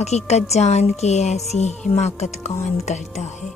हकीकत जान के ऐसी हिमाकत कौन करता है?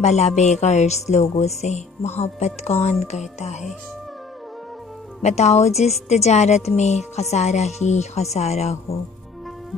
भला बेगर्स लोगों से मोहब्बत कौन करता है? बताओ जिस तजारत में खसारा ही खसारा हो,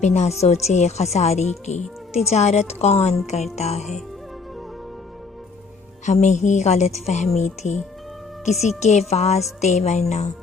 बिना सोचे खसारी की तजारत कौन करता है? हमें ही गलत फहमी थी, किसी के वास्ते वरना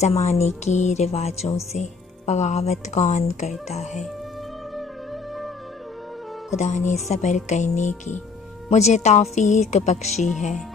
ज़माने की रिवाजों से बगावत कौन करता है? खुदा ने सब्र करने की। मुझे तौफीक बख्शी है।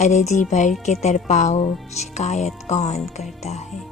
अरे जी भर के तरपाओ, शिकायत कौन करता है?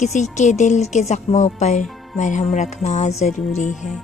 किसी के दिल के ज़ख्मों पर मरहम रखना ज़रूरी है,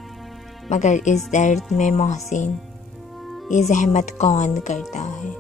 मगर इस दर्द में मोहसिन, ये जहमत कौन करता है?